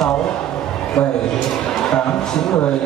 6 7 8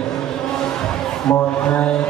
9 10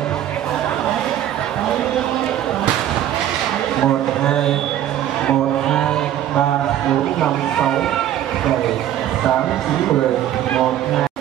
1 2 1 2 1 2 3 4 5 6 7 8 9 10 1 2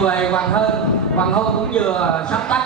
về hoàng hơn, hoàng hôn cũng vừa sắp tắt.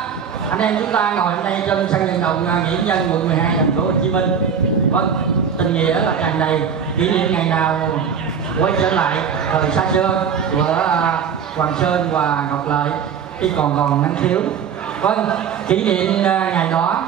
Anh em chúng ta ngồi ở đây trên sân vận động à, nghĩa nhân quận 12 thành phố Hồ Chí Minh. Vâng tình nghĩa là tràn đầy. Kỷ niệm ngày nào quay trở lại thời xa xưa của à, Hoàng Sơn và Ngọc Lợi khi còn còn năng khiếu. Vâng kỷ niệm à, ngày đó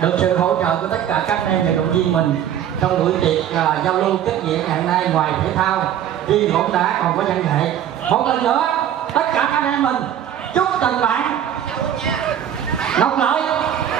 được sự hỗ trợ của tất cả các anh em và động viên mình trong buổi tiệc uh, giao lưu kết nghĩa ngày hôm nay ngoài thể thao riêng bóng đá còn có văn nghệ một lần nữa tất cả anh em mình, chúc tình bạn ngọc lợi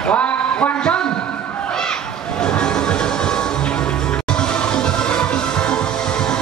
và hoàng sơn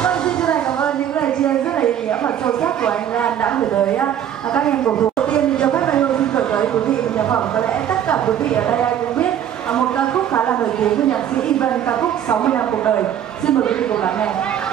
vâng xin chân thành cảm ơn những lời chia rất là ý nghĩa và sâu sắc của anh Lan đã gửi tới à, à, các em cổ thủ đầu tiên thì cho phép anh hương xin gửi tới quý vị một nhạc phẩm, có lẽ tất cả quý vị ở đây ai cũng biết à, một ca khúc khá là nổi tiếng của nhạc sĩ Ivan ca khúc 60 năm cuộc đời. Xin mời quý vị cùng lắng nghe.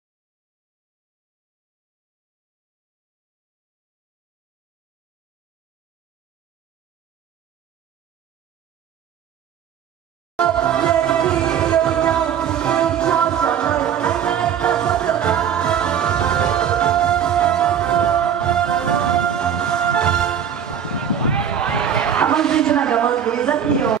No.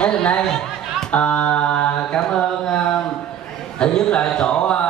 thấy hôm nay à, cảm ơn à, thứ nhất là chỗ à,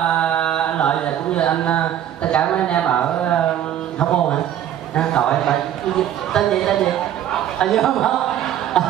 anh lợi là cũng như anh à, tất cả mấy anh em ở à, hóc môn hả? Tội phải tên gì tên gì anh nhớ không? à,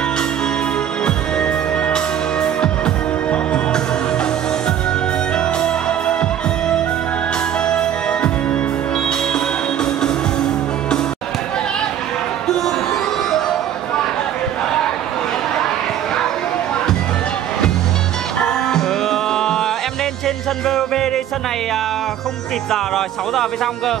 sân VOV đi sân này à, không kịp giờ rồi 6 giờ mới xong cơ.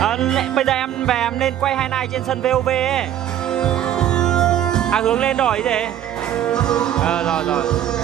À, bây giờ em về em nên quay hai nay trên sân VOV ấy. À hướng lên đổi gì à ờ, rồi rồi.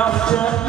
Doctor